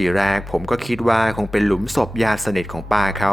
ทีแรกผมก็คิดว่าคงเป็นหลุมศพญาติสนิทของป้าเขา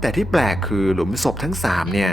แต่ที่แปลกคือหลุมศพทั้งสามเนี่ย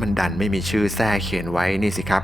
มันดันไม่มีชื่อแท้เขียนไว้นี่สิครับ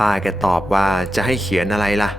ป้าแกตอบว่าจะให้เขียนอะไรล่ะ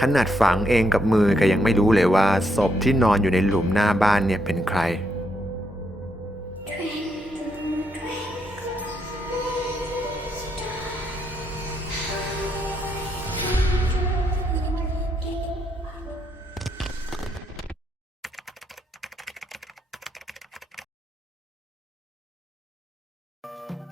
ขนาดฝังเองกับมือก็ยังไม่รู้เลยว่าศพที่นอนอยู่ในหลุมหน้าบ้านเนี่ยเป็นใคร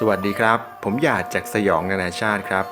สวัสดีครับ ผมหยาดจากสยองนานาชาติครับ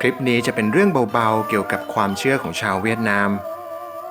คลิปนี้จะเป็นเรื่องเบาๆ เกี่ยวกับความเชื่อของชาวเวียดนาม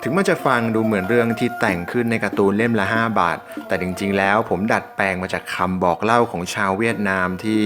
ถึงมันจะฟังดูเหมือนเรื่องที่แต่งขึ้นในการ์ตูนเล่มละ 5 บาท แต่จริงๆ แล้วผมดัดแปลงมาจากคำบอกเล่าของชาวเวียดนามที่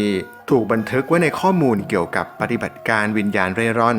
ถูกบันทึกไว้ในข้อมูลเกี่ยวกับปฏิบัติการวิญญาณเร่ร่อน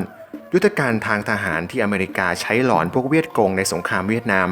ยุทธการทางทหารที่อเมริกาใช้หลอนพวกเวียดกงในสงครามเวียดนาม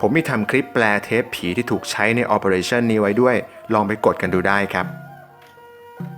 ผมมีทำคลิปแปลเทปผีที่ถูกใช้ใน Operation นี้ไว้ด้วย ลองไปกดกันดูได้ครับ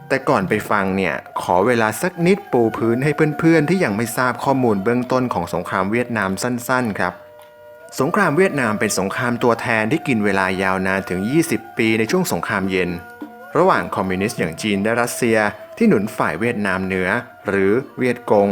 แต่ก่อนไปฟังเนี่ย ขอเวลาสักนิดปูพื้นให้เพื่อนๆ ที่ยังไม่ทราบข้อมูลเบื้องต้นของสงครามเวียดนามสั้นๆ ครับ สงครามเวียดนามเป็นสงครามตัวแทนที่กินเวลายาวนานถึง 20 ปีในช่วงสงครามเย็น ระหว่างคอมมิวนิสต์อย่างจีนและรัสเซียที่หนุนฝ่ายเวียดนามเหนือ หรือเวียดกง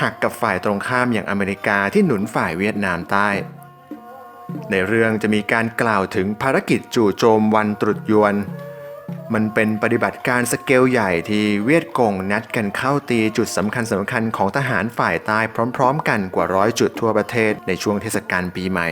หักกับฝ่ายตรงข้ามอย่างอเมริกาที่หนุนฝ่ายเวียดนามใต้ ในเรื่องจะมีการกล่าวถึงภารกิจจู่โจมวันตรุษยวน มันเป็นปฏิบัติการสเกลใหญ่ที่เวียดกงนัดกันเข้าตีจุดสำคัญสำคัญของทหารฝ่ายใต้พร้อมๆ กันกว่าร้อยจุดทั่วประเทศในช่วงเทศกาลปีใหม่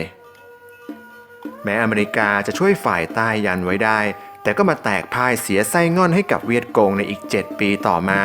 แม้อเมริกาจะช่วยฝ่ายใต้ยันไว้ได้ แต่ก็มาแตกพ่ายเสียไส้ง่อนให้กับเวียดกงในอีก 7 ปีต่อมา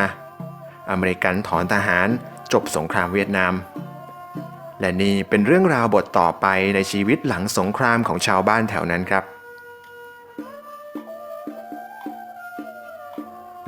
อเมริกันถอนทหารจบสงครามเวียดนาม และนี่เป็นเรื่องราวบทต่อไปในชีวิตหลังสงครามของชาวบ้านแถวนั้นครับ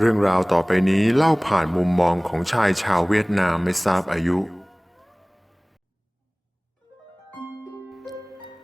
เรื่องราวต่อไปนี้เล่าผ่านมุมมองของชายชาวเวียดนามไม่ทราบอายุ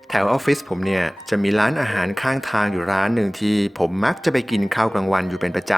แถวออฟฟิศผมเนี่ย จะมีร้านอาหารข้างทางอยู่ร้านหนึ่งที่ผมมักจะไปกินข้าวกลางวันอยู่เป็นประจ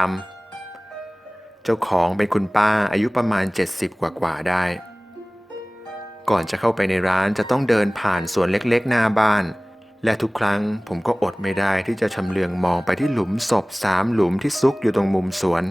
ำ เจ้าของเป็นคุณป้าอายุประมาณ 70 กว่ากว่าได้ ก่อนจะเข้าไปในร้านจะต้องเดินผ่านสวนเล็กๆ หน้าบ้าน และทุกครั้งผมก็อดไม่ได้ที่จะชำเลืองมองไปที่หลุมศพสามหลุมที่ซุกอยู่ตรงมุมสวน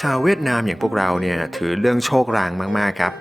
ชาวเวียดนามอย่างพวกเราเนี่ยถือเรื่องโชครางมากๆครับ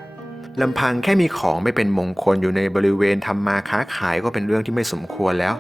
ลำพังแค่มีของไม่เป็นมงคลอยู่ในบริเวณทำมาค้าขายก็เป็นเรื่องที่ไม่สมควรแล้ว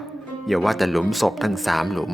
อย่าว่าแต่หลุมศพทั้งสามหลุม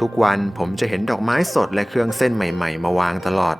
ทุกวันผมจะเห็นดอกไม้สดและเครื่องเส้นใหม่ ๆ มาวางตลอด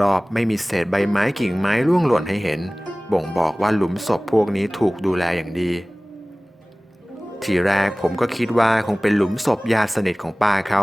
รอบๆ ไม่มีเศษใบไม้กิ่งไม้ร่วงหล่นให้เห็น บ่งบอกว่าหลุมศพพวกนี้ถูกดูแลอย่างดี ทีแรกผมก็คิดว่าคงเป็นหลุมศพญาติสนิทของป้าเขา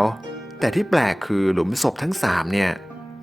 แต่ที่แปลกคือหลุมศพทั้งสามเนี่ย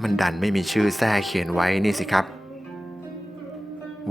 มันดันไม่มีชื่อแท้เขียนไว้นี่สิครับ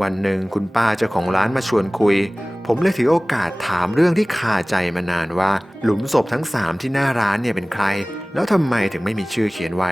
วันหนึ่งคุณป้าเจ้าของร้านมาชวนคุย ผมเลยถือโอกาสถามเรื่องที่คาใจมานานว่า หลุมศพทั้งสามที่หน้าร้านเนี่ยเป็นใคร แล้วทำไมถึงไม่มีชื่อเขียนไว้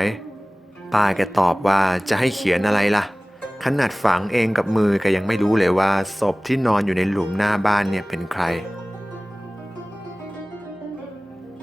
ป้าแกตอบว่าจะให้เขียนอะไรล่ะ ขนาดฝังเองกับมือก็ยังไม่รู้เลยว่าศพที่นอนอยู่ในหลุมหน้าบ้านเนี่ยเป็นใคร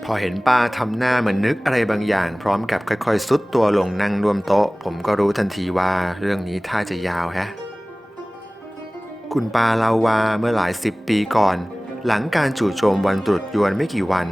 พอเห็นป้าทำหน้าเหมือนนึกอะไรบางอย่าง พร้อมกับค่อยๆซุดตัวลงนั่งร่วมโต๊ะ ผมก็รู้ทันทีว่าเรื่องนี้ท่าจะยาวแฮะ คุณป้าเล่าว่าเมื่อหลายสิบปีก่อน หลังการจู่โจมวันตรุษยวนไม่กี่วัน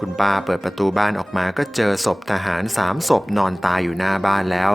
คุณป้าเปิดประตูบ้านออกมาก็เจอศพทหารสามศพนอนตายอยู่หน้าบ้านแล้ว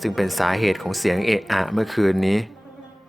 ซึ่งเป็นสาเหตุของเสียงเอะอะเมื่อคืนนี้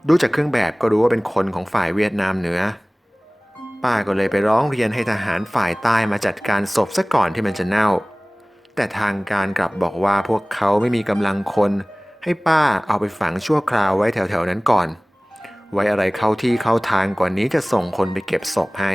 ดูจากเครื่องแบบก็รู้ว่าเป็นคนของฝ่ายเวียดนามเหนือ ป้าก็เลยไปร้องเรียนให้ทหารฝ่ายใต้มาจัดการศพซะก่อนที่มันจะเน่า แต่ทางการกลับบอกว่าพวกเขาไม่มีกำลังคน ให้ป้าเอาไปฝังชั่วคราวไว้แถวๆนั้นก่อน ไว้อะไรเข้าที่เข้าทางกว่านี้จะส่งคนไปเก็บศพให้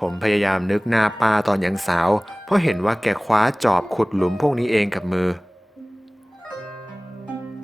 ผมพยายามนึกหน้าป้าตอนยังสาว เพราะเห็นว่าแกคว้าจอบขุดหลุมพวกนี้เองกับมือ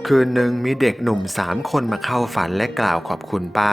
คืนหนึ่งมีเด็กหนุ่มสามคนมาเข้าฝันและกล่าวขอบคุณป้า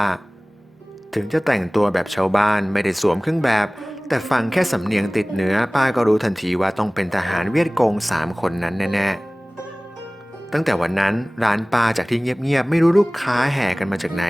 ถึงจะแต่งตัวแบบชาวบ้านไม่ได้สวมเครื่องแบบ แต่ฟังแค่สำเนียงติดเหนือป้าก็รู้ทันทีว่าต้องเป็นทหารเวียดกงสามคนนั้นแน่ๆ ตั้งแต่วันนั้นร้านป้าจากที่เงียบๆไม่รู้ลูกค้าแห่กันมาจากไหน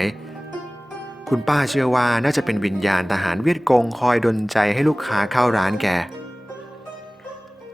คุณป้าเชื่อว่าน่าจะเป็นวิญญาณทหารเวียดกงคอยดลใจให้ลูกค้าเข้าร้านแก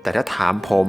แต่ถ้าถามผม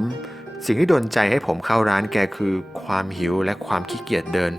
สิ่งที่ดนใจให้ผมเข้าร้านแกคือ ความหิวและความขี้เกียจเดิน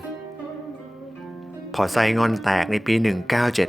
พอไซงอนแตกในปี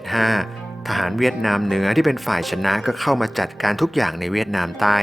1975 ทหารเวียดนามเหนือที่เป็นฝ่ายชนะก็เข้ามาจัดการทุกอย่างในเวียดนามใต้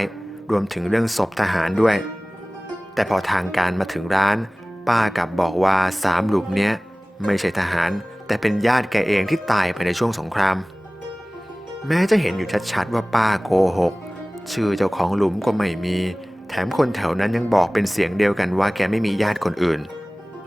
รวมถึงเรื่องศพทหารด้วย แต่พอทางการมาถึงร้าน ป้ากลับบอกว่าสามหลุมเนี้ยไม่ใช่ทหาร แต่เป็นญาติแกเองที่ตายไปในช่วงสงคราม แม้จะเห็นอยู่ชัดๆว่าป้าโกหก ชื่อเจ้าของหลุมก็ไม่มี แถมคนแถวนั้นยังบอกเป็นเสียงเดียวกันว่าแกไม่มีญาติคนอื่น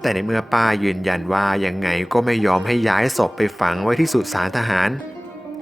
แต่ในเมื่อป้ายืนยันว่ายังไงก็ไม่ยอมให้ย้ายศพไปฝังไว้ที่สุสานทหาร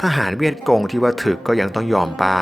ทหารเวียดกงที่ว่าถึกก็ยังต้องยอมป้า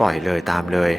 ปล่อยเลยตามเลย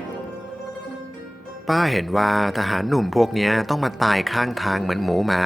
ป้าเห็นว่าทหารหนุ่มพวกนี้ต้องมาตายข้างทางเหมือนหมูหมา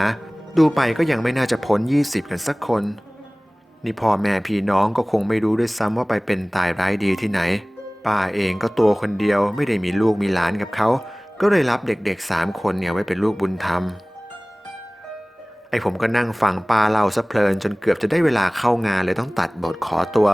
ดูไปก็ยังไม่น่าจะพ้น 20 กันสักคน นี่พ่อแม่พี่น้องก็คงไม่รู้ด้วยซ้ำว่าไปเป็นตายร้ายดีที่ไหน ป้าเองก็ตัวคนเดียวไม่ได้มีลูกมีหลานกับเขา ก็เลยรับเด็กๆสามคนเนี่ยไว้เป็นลูกบุญธรรม อ้ผมก็นั่งฟังป้าเล่าซะเพลินจนเกือบจะได้เวลาเข้างานเลยต้องตัดบทขอตัว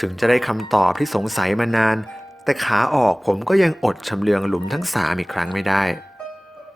ถึงจะได้คำตอบที่สงสัยมานาน แต่ขาออกผมก็ยังอดชำเลืองหลุมทั้งสามอีกครั้งไม่ได้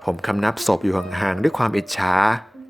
ผมคำนับศพอยู่ห่างๆด้วยความอิจฉา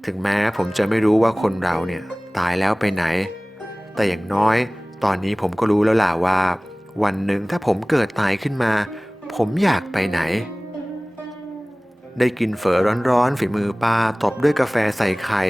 ถึงแม้ผมจะไม่รู้ว่าคนเราเนี่ยตายแล้วไปไหน แต่อย่างน้อยตอนนี้ผมก็รู้แล้วล่ะว่า วันหนึ่งถ้าผมเกิดตายขึ้นมา ผมอยากไปไหน ได้กินเฝอร้อนๆ ฝีมือป้าตบด้วยกาแฟใส่ไข่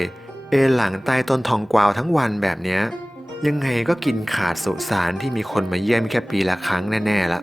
เอหลังใต้ต้นทองกวาวทั้งวันแบบเนี้ยยังไงก็กินขาดสุสานที่มีคนมาเยี่ยมแค่ปีละครั้งแน่ๆละ